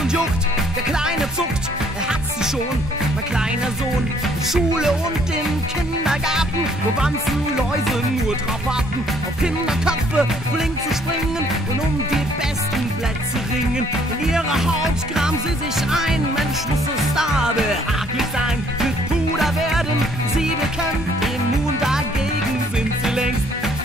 und juckt, der Kleine zuckt, er hat sie schon, mein kleiner Sohn. Schule und im Kindergarten, wo Wanzen, Läuse nur drauf warten. Auf Kinderköpfe flink zu springen und um die besten Plätze ringen. In ihrer Haut kramen sie sich ein, Mensch muss es da behaglich sein. Mit Puder werden sie bekämpft, immun dagegen sind sie längst.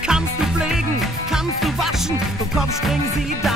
Kannst du pflegen, kannst du waschen, vom Kopf springen sie da.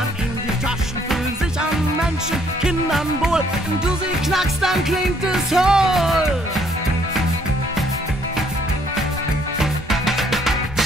Menschen, Kindern wohl. Und du sie knackst, dann klingt es hohl.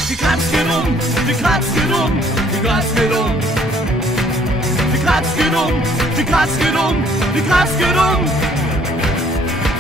Die Katz geht um, die Katz geht um, die Katz geht um. Die Katz geht um, die Katz geht um, die Katz geht um.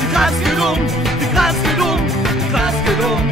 Die Katz geht um, die Katz geht um, die Katz geht um.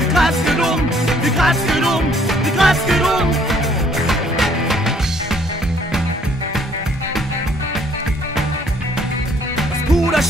Die Katz geht um, die Katz geht um, die Katz geht um.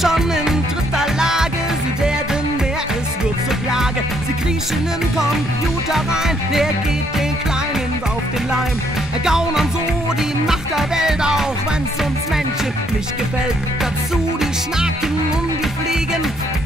Schon in dritter Lage, sie werden mehr, es wird zur Plage. Sie kriechen in Computer rein, der geht den Kleinen auf den Leim. Ergaunern so die Macht der Welt, auch wenn's uns Menschen nicht gefällt. Dazu die Schnaken und die Fliegen,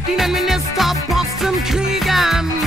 die den Ministerposten kriegen.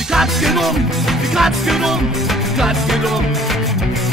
Die Katz geht um, die Katz geht um, die Katz geht um.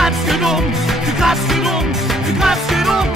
Katz geht um, die Katz geht um, die Katz geht um.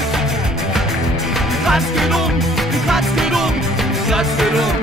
Die Katz geht um, die Katz geht um, die Katz geht um.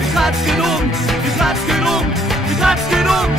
Die Katz geht um, die Katz geht um, die Katz geht um.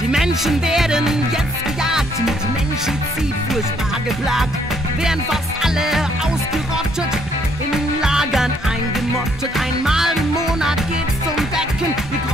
Die Menschen werden jetzt gejagt, mit Menschenzid furchtbar geplagt, werden fast alle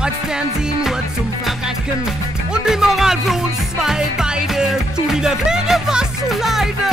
Gekreuzt werden sie nur zum Verrecken. Und die Moral für uns zwei beide, tun die der Pflege was zu leide.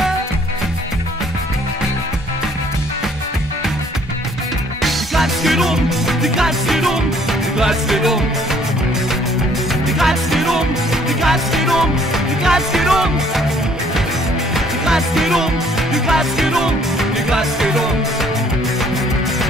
Die Katz geht um, die Katz geht um, die Katz geht um. Die Katz geht um, die Katz geht um, die Katz geht um. Die Katz geht um, die Katz geht um, die Katz geht um.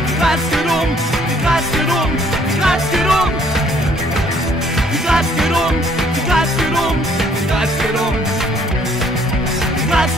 Die Katz geht um, die Katz geht um,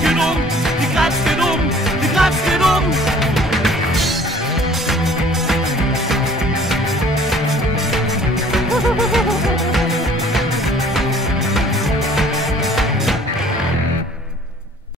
genommen.